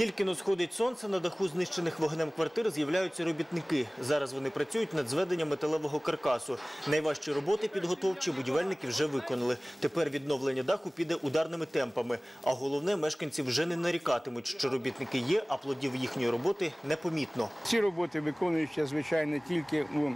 Тільки но сходить сонце, на даху знищених вогнем квартир з'являються робітники. Зараз вони працюють над зведенням металевого каркасу. Найважчі роботи підготовчі будівельники вже виконали. Тепер відновлення даху піде ударними темпами. А головне, мешканці вже не нарікатимуть, що робітники є, а плодів їхньої роботи непомітно. Ці роботи виконуються, звичайно, тільки у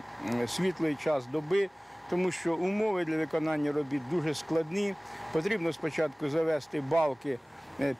світлий час доби, тому що умови для виконання робіт дуже складні. Потрібно спочатку завести балки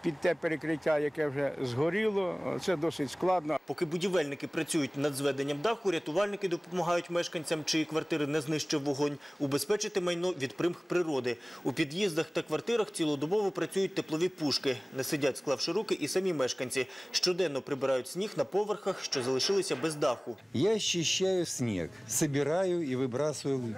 під те перекриття, яке вже згоріло. Це досить складно. Поки будівельники працюють над зведенням даху, рятувальники допомагають мешканцям, чиї квартири не знищив вогонь, убезпечити майно від примх природи. У під'їздах та квартирах цілодобово працюють теплові пушки. Не сидять, склавши руки, і самі мешканці. Щоденно прибирають сніг на поверхах, що залишилися без даху. Я очищаю снег, собираю и выбрасываю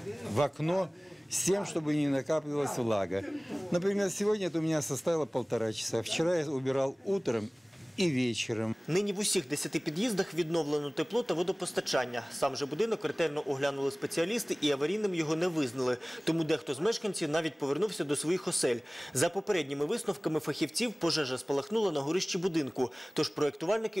в окно с тем, чтобы не накапливалась влага. Например, сегодня это у меня составило полтора часа. Вчера я убирал утром и вечером. Нині в усіх десяти під'їздах відновлено тепло та водопостачання. Сам же будинок ретельно оглянули спеціалісти і аварійним його не визнали. Тому дехто з мешканців навіть повернувся до своїх осель. За попередніми висновками фахівців, пожежа спалахнула на горищі будинку. Тож проєктувальники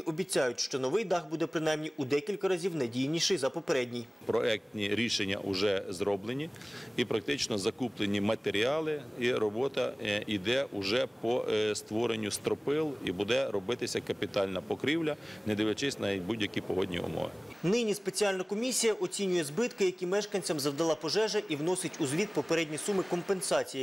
обіцяють, що новий дах буде принаймні у декілька разів надійніший за попередній. Проектні рішення вже зроблені і практично закуплені матеріали, і робота е, йде вже по е, створенню стропил і буде робитися капітальна покрівля, не дивлячись на будь-які погодні умови. Нині спеціальна комісія оцінює збитки, які мешканцям завдала пожежа і вносить у звіт попередні суми компенсації,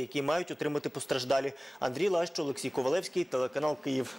які мають отримати постраждалі. Андрій Лащо, Олексій Ковалевський, телеканал Київ.